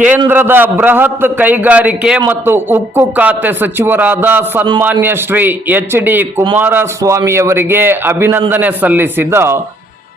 ಕೇಂದ್ರದ ಬೃಹತ್ ಕೈಗಾರಿಕೆ ಮತ್ತು ಉಕ್ಕು ಖಾತೆ ಸಚಿವರಾದ ಸನ್ಮಾನ್ಯ ಶ್ರೀ ಎಚ್ ಡಿ ಕುಮಾರಸ್ವಾಮಿಯವರಿಗೆ ಅಭಿನಂದನೆ ಸಲ್ಲಿಸಿದ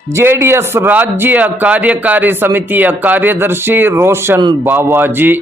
ಜೆಡಿಎಸ್ ರಾಜ್ಯ ಕಾರ್ಯಕಾರಿ ಸಮಿತಿಯ ಕಾರ್ಯದರ್ಶಿ ರೋಷನ್ ಬಾವಾಜಿ.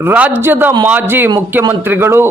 ರಾಜ್ಯದ ಮಾಜಿ ಮುಖ್ಯಮಂತ್ರಿಗಳು,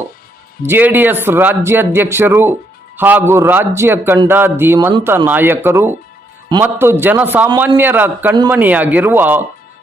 ಜೆಡಿಎಸ್ ರಾಜ್ಯಾಧ್ಯಕ್ಷರು ಹಾಗೂ ರಾಜ್ಯ ಕಂಡ ಧೀಮಂತ ನಾಯಕರು ಮತ್ತು ಜನಸಾಮಾನ್ಯರ ಕಣ್ಮಣಿಯಾಗಿರುವ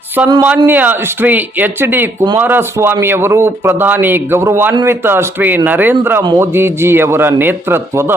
ಸನ್ಮಾನ್ಯ ಶ್ರೀ ಎಚ್ ಡಿ ಕುಮಾರಸ್ವಾಮಿಯವರು, ಪ್ರಧಾನಿ ಗೌರವಾನ್ವಿತ ಶ್ರೀ ನರೇಂದ್ರ ಮೋದಿಜಿಯವರ ನೇತೃತ್ವದ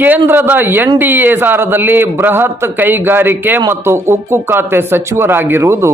ಕೇಂದ್ರದ ಎನ್ ಡಿ ಎ ಸಾರದಲ್ಲಿ ಬೃಹತ್ ಕೈಗಾರಿಕೆ ಮತ್ತು ಉಕ್ಕು ಖಾತೆ ಸಚಿವರಾಗಿರುವುದು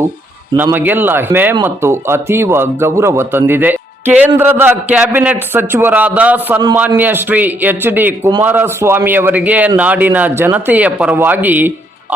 ನಮಗೆಲ್ಲ ಹೆಮ್ಮೆ ಮತ್ತು ಅತೀವ ಗೌರವ ತಂದಿದೆ. ಕೇಂದ್ರದ ಕ್ಯಾಬಿನೆಟ್ ಸಚಿವರಾದ ಸನ್ಮಾನ್ಯ ಶ್ರೀ ಎಚ್ ಡಿ ಕುಮಾರಸ್ವಾಮಿಯವರಿಗೆ ನಾಡಿನ ಜನತೆಯ ಪರವಾಗಿ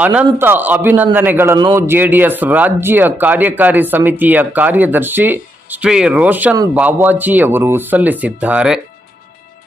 ಅನಂತ ಅಭಿನಂದನೆಗಳನ್ನು ಜೆಡಿಎಸ್ ರಾಜ್ಯ ಕಾರ್ಯಕಾರಿ ಸಮಿತಿಯ ಕಾರ್ಯದರ್ಶಿ ಶ್ರೀ ರೋಷನ್ ಬಾಬಾಜಿ ಅವರು ಸಲ್ಲಿಸಿದ್ದಾರೆ.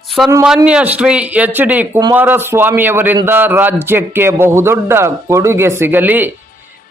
ಸನ್ಮಾನ್ಯ ಶ್ರೀ ಎಚ್ ಡಿ ಕುಮಾರಸ್ವಾಮಿಯವರಿಂದ ರಾಜ್ಯಕ್ಕೆ ಬಹುದೊಡ್ಡ ಕೊಡುಗೆ ಸಿಗಲಿ.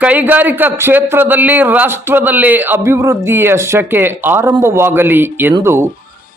ಕೈಗಾರಿಕಾ ಕ್ಷೇತ್ರದಲ್ಲಿ ರಾಷ್ಟ್ರದಲ್ಲಿ ಅಭಿವೃದ್ಧಿಯ ಶಕೆ ಆರಂಭವಾಗಲಿ ಎಂದು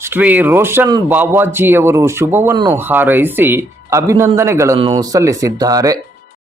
ಶ್ರೀ ರೋಷನ್ ಬಾಬಾಜಿಯವರು ಶುಭವನ್ನು ಹಾರೈಸಿ ಅಭಿನಂದನೆಗಳನ್ನು ಸಲ್ಲಿಸಿದ್ದಾರೆ.